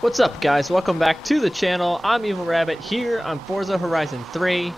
What's up guys, welcome back to the channel. I'm Evil Rabbit here on Forza Horizon 3.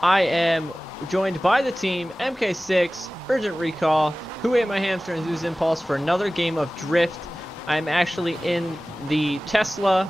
I am joined by the team MK6, Urgent Recall, Who Ate My Hamster and Zeus Impulse for another game of Drift. I'm actually in the Tesla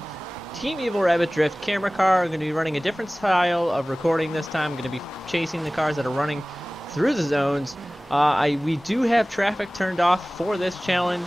Team Evil Rabbit Drift camera car. I'm going to be running a different style of recording this time. I'm going to be chasing the cars that are running through the zones. Uh, I, we do have traffic turned off for this challenge.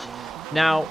Now,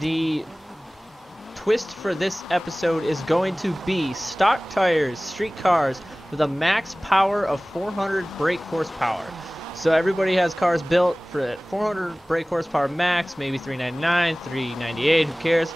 the twist for this episode is going to be stock tires, street cars with a max power of 400 brake horsepower. So everybody has cars built for that 400 brake horsepower max, maybe 399, 398, who cares?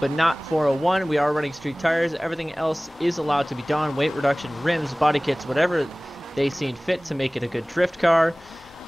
But not 401. We are running street tires. Everything else is allowed to be done. Weight reduction, rims, body kits, whatever they seem fit to make it a good drift car.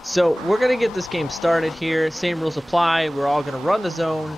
So we're going to get this game started here. Same rules apply. We're all going to run the zone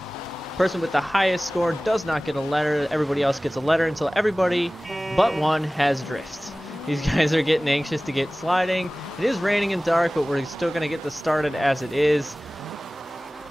person with the highest score does not get a letter. Everybody else gets a letter until everybody but one has drifts. These guys are getting anxious to get sliding. It is raining and dark, but we're still going to get this started as it is.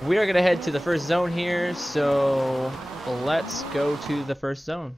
We are going to head to the first zone here, so let's go to the first zone.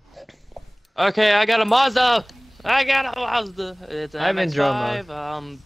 Okay, I got a Mazda. I got a Mazda. It's an I'm in drone mode. Um,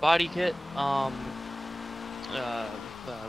body kit. Um, uh, uh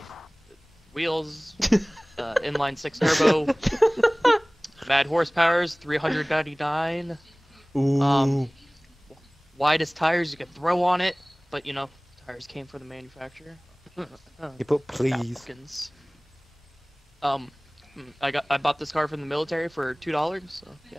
wheels. uh, inline six turbo. Mad horsepowers, 399. Ooh. Um, widest tires you could throw on it, but you know, tires came from the manufacturer. You put please. Falcons. Um, I got I bought this car from the military for two dollars. So yeah,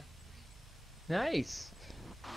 nice.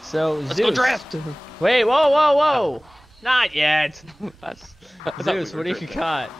So let's Zeus. go draft. Wait, whoa, whoa, whoa! Not yet. That's, I we Zeus, what do you drifting. got?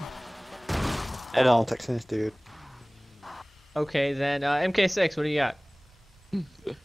Hold Ow. on, texting this dude. Okay, then uh, MK6, what do you got?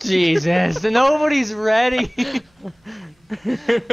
Jesus, nobody's ready.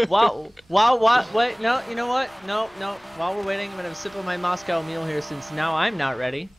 Wow, wow, what? Wait, no, you know what? No, no. While we're waiting, I'm gonna sip of my Moscow mule here since now I'm not ready.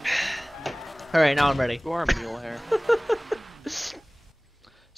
All right, now I'm ready. You are a mule hair.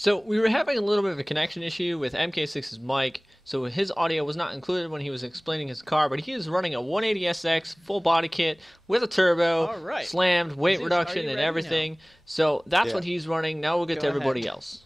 So we were having a little bit of a connection issue with MK6's mic, so his audio was not included when he was explaining his car, but he is running a 180SX full body kit with a turbo, All right. slammed, weight Zeus, reduction, and ready everything. So that's Yeah. what he's running. Now we'll get Go to everybody ahead. else.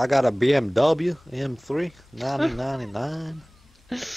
I got a BMW M3 1999.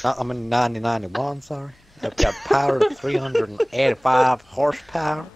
I'm in 1991, sorry. I've got power of 385 horsepower.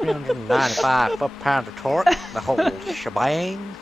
395 foot-pounds of torque. The whole shebang.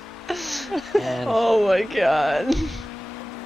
And Oh my god.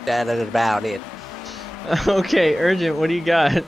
that is about it. okay, urgent. What do you got?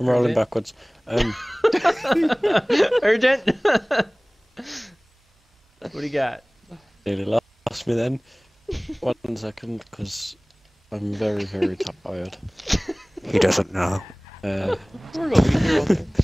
I'm rolling Okay. backwards. Um, urgent. What do you got? nearly lost me then. One second, because I'm very, very tired. He doesn't know. Uh, We're gonna be here all day.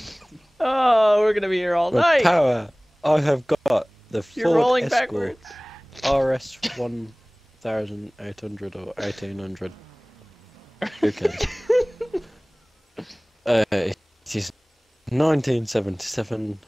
Oh, we're gonna be here all with night. power, I have got the You're Ford rolling Escort backwards. RS 1800 or 1800. Who cares? uh, it is 1977.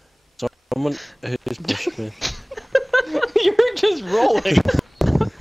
Someone who's pushed me. You're just rolling.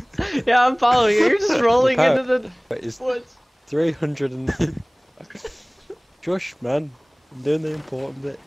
Yeah, I'm following you. You're just rolling power. into the It's woods. 300 and... Josh, man. I'm doing the important bit.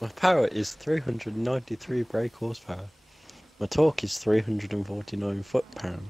My power is 393 brake horsepower. My torque is 349 foot-pounds.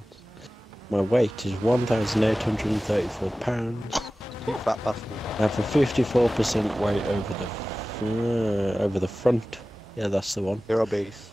My weight is 1,834 pounds. You fat bastard. I have a 54% weight over the f- uh, over the front. Yeah, that's the one. You're obese.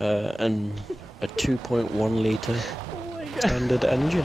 Uh, and a 2.1 litre Oh standard engine.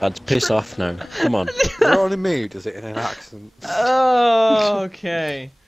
That's piss off now. Come on. You're only me, does it in an accent? Oh, okay.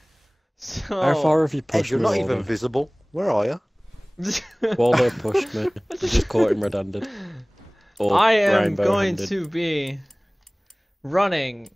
So. How far have you Hey, pushed you're me, not even visible. Where are you? Waldo pushed me. I just caught him red-handed. Or I am going to be running,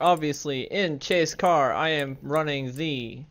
obviously, in Chase Car. I am running the.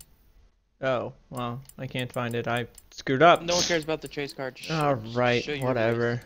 Oh, well, I can't find it. I screwed up. No one cares about the chase car. Just show- All show your whatever.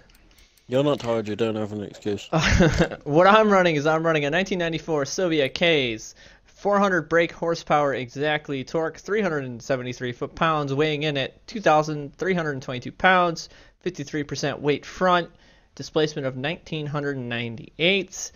You're not tired, you don't have an excuse. what I'm running is I'm running a 1994 Silvia K's, 400 brake horsepower exactly, torque 373 foot-pounds, weighing in at 2,322 pounds, 53% weight front, displacement of 1998.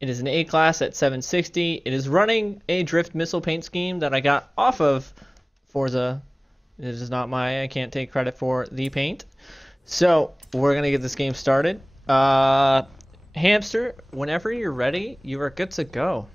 It is an A class at 760. It is running a drift missile paint scheme that I got off of Forza. this is not my. I can't take credit for the paint. So we're gonna get this game started. Uh, hamster, whenever you're ready, you are good to go.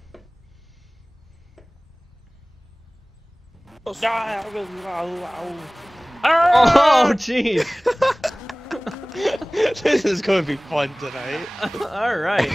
Oh, jeez. this is going to be fun tonight. All right.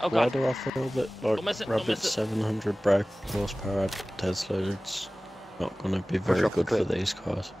Oh Why god. do I feel that like Don't it, don't Rabbit's miss it. 700 brake horsepower Tesla it's not gonna be very off the good for these cars?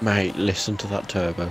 Mate, listen to that turbo.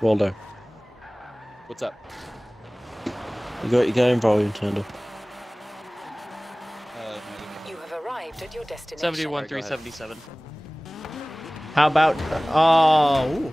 Waldo, What's up? you got your game volume turned up. Uh, You have arrived at your destination. 71, Alright, go 377. How about? Oh. ooh.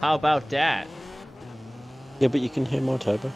How about that? Yeah, but you can hear my turbo.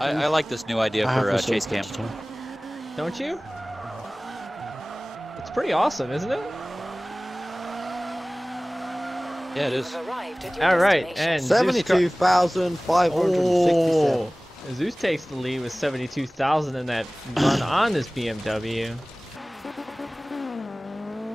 I, I like this new idea I for uh, chase open cam. to. Don't you? It's pretty awesome, isn't it? Yeah, it You is. have arrived at your All right, and Zeus Seventy-two thousand five hundred and sixty-seven. Oh, Zeus takes the lead with 72,000 in that run on this BMW.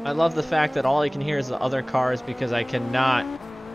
I love the fact that all I can hear is the other cars because I cannot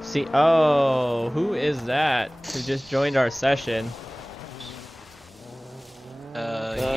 see. Oh, who is that who just joined our session?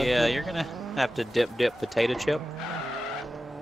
Yeah, you're gonna have to dip dip potato chip.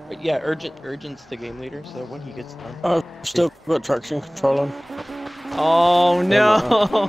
But yeah, Urgent Urgent's the game leader, so when he gets done. Oh, still got traction control on. Oh no!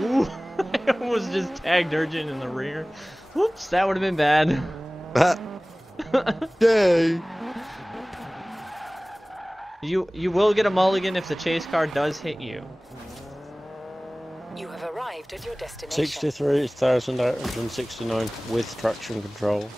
Ooh, I almost just tagged Urgent in the rear. Whoops, that would have been bad. Yay! You you will get a mulligan if the chase car does hit you. You have arrived at your destination. 63,869 with traction control.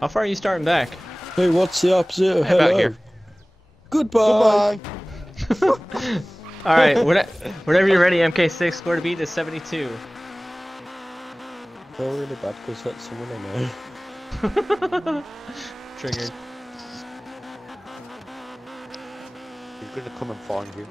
How far are you starting back? Hey, what's the opposite of Hey, about hello? here. Goodbye. Goodbye. All right, whenever you're ready, MK6 score to beat is 72. I feel really bad because that's someone I know. Triggered. He's gonna come and find you.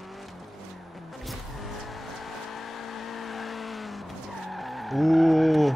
Ooh,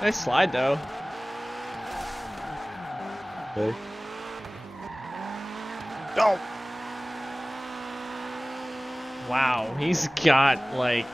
nice slide though. Hey. Wow, he's got like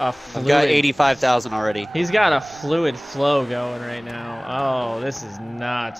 a I've fluid. got 85,000 already. He's got a fluid flow going right now. Oh, this is not.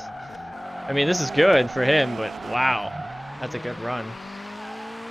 I mean, this is good for him, but wow, that's a good run.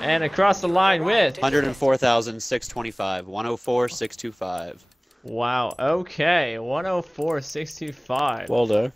And across the line with. 104,625. 104,625. Wow. Okay, 104.625. Waldo,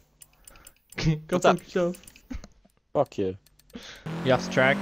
Go What's fuck up? yourself. fuck you. You off the track?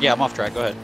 Yeah, I'm off track. Go ahead.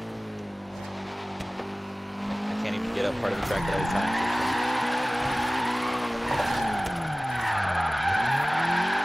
I can't even get up part of the track that I was trying to.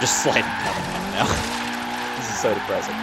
Just sliding down the mountain now. this is so depressing.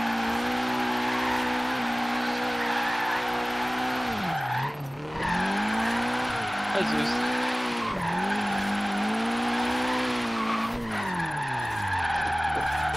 Hi, Zeus.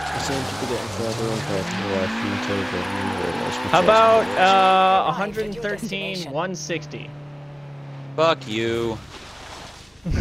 I seem to be getting further and further away from the table and I realise my How about uh Arrived at your 113 160? Fuck you.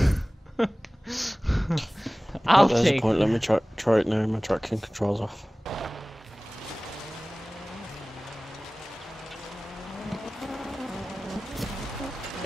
I'll oh, there's take. a point. Let me try try it now. My traction controls off.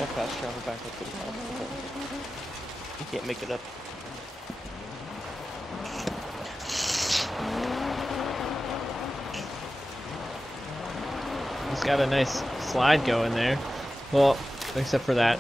Yeah, fast travel back up to the top. You can't make it up. He's got a nice slide going there. Well, except for that.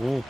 Mm.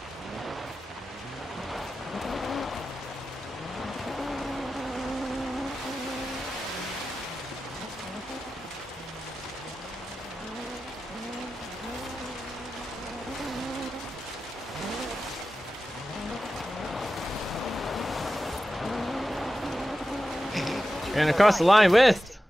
And across the line with.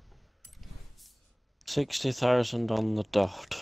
Sixty thousand on the dot.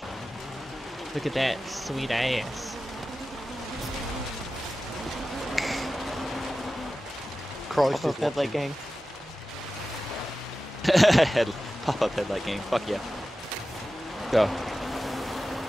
Look at that sweet ass. Christ Pop-up headlight gang. Head, pop up headlight game. Fuck yeah. Go.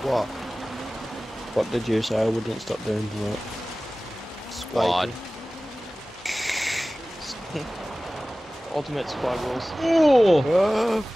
What? What did you say? I wouldn't stop doing that. Squad. Ultimate squad rules. Ooh!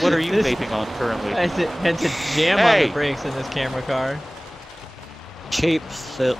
What are you This- vaping on currently? I had to, had to jam on the brakes in this camera car. Cheap thrill.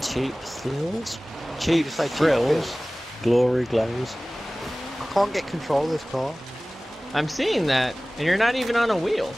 Cheap thrills. Cheap you say cheap thrills. Glory glaze. I can't get control of this car. I'm seeing that, and you're not even on a wheel.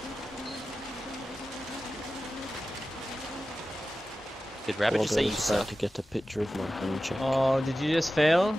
Did Rabbit just say you Waldo's about suck? to get a picture of my hand check. Oh, did you just fail?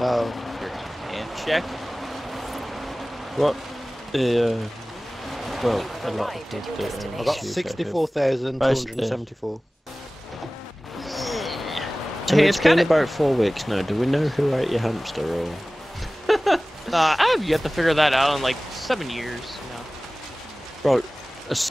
No. Your hand check? What? Uh, well, You've a lot arrived of at your the, uh, destination. I got Issue, sixty-four thousand two hundred and seventy-four. So Hey, it's it's been kinda- about four weeks now. Do we know who ate your hamster or? Uh, I have yet to figure that out in like seven years now. Right, is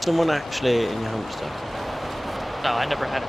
someone actually ate your hamster? No, I never had a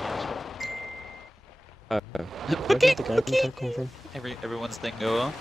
hamster. Oh, where did the game tag come from? Every everyone's thing go on.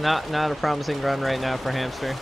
Not not a promising run right now for hamster.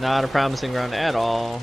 Not a promising run at all.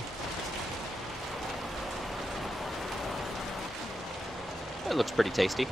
It looks pretty tasty.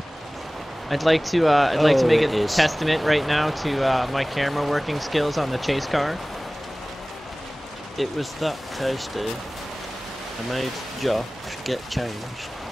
I'd like to uh, I'd like to Oh, make a is. testament right now to uh, my camera working skills on the chase car. It was that tasty. I made Josh get change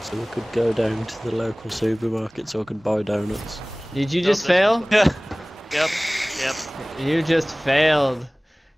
so we could go down to the local supermarket so I could buy donuts. Did you just Nope, fail? Yep, yep. You just failed.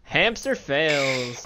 Hamster fails.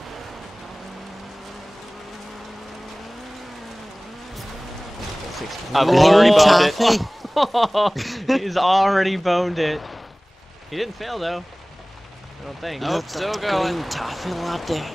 I've already boned it. He's already boned it. He didn't fail though. I don't think. Nope, still going. Green toffee latte.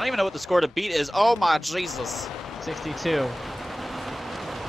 Green toffee. I don't even know what the score to beat is. Oh my Jesus. 62.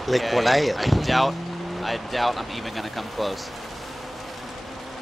Liquidate. I doubt. I doubt I'm even gonna come close.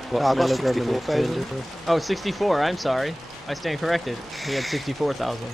What No, I got milligram of 64,000. Oh, 64. I'm sorry. I stand corrected. He had 64,000.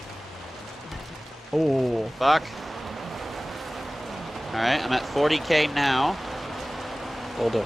Oh. Fuck. All right, I'm at 40k now. Hold on.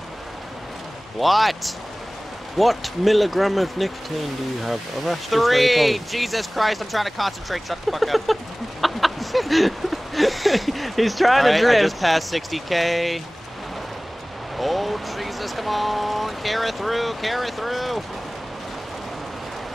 What? What milligram of nicotine do you have? I've three Three. Jesus Christ! I'm trying to concentrate. Shut the fuck up. He's trying All right, to I drift. just passed 60k. Oh Jesus! Come on, carry through, carry through.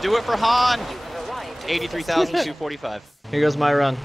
Do it for Han. You have arrived at your Eighty-three thousand destination. two forty-five. Here goes my run.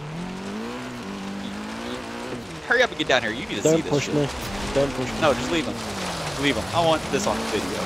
Hurry up and get down here. You need to see Don't this push shit. me. Don't push me. No, just leave him. Leave him. I want this on video.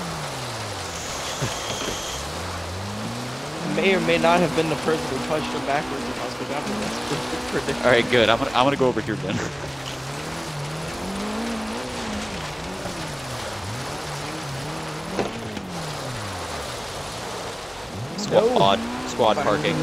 May or may not have been the person who punched him backwards if I was going That's ridiculous. All right, good. I'm gonna I'm gonna go over here then. Squad, squad parking.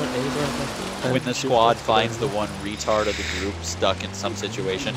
When the squad finds the one retard of the group stuck in some situation.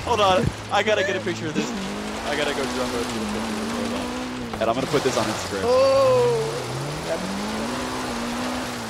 Hold on, I gotta get a picture of this. I gotta go drum road to the picture. And I'm gonna put this on Instagram. Oh!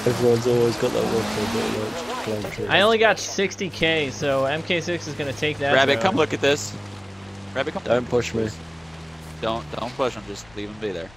Everyone's always got that one friend that likes to climb trees. I only got 60k, so MK6 is gonna take that. Rabbit, road. come look at this. Rabbit, come. Don't push me. Don't don't push him. Just leave him be there.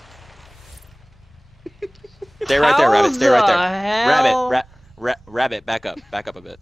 Stay right there, Rabbit. Stay right there. the hell? Rabbit, ra- ra- rabbit, back up, back up a bit.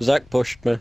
Zach pushed me.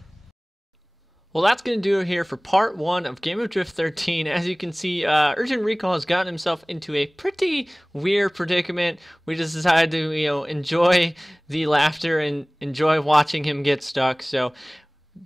Well, that's going to do it here for part one of Game of Drift 13. As you can see, uh, Urgent Recall has gotten himself into a pretty weird predicament. We just decided to, you know, enjoy the laughter and enjoy watching him get stuck. So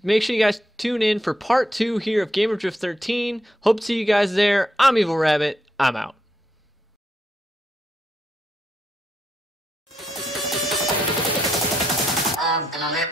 make sure you guys tune in for part two here of Game of Drift 13. Hope to see you guys there. I'm Evil Rabbit. I'm out.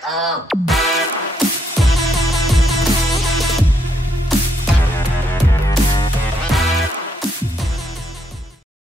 Up.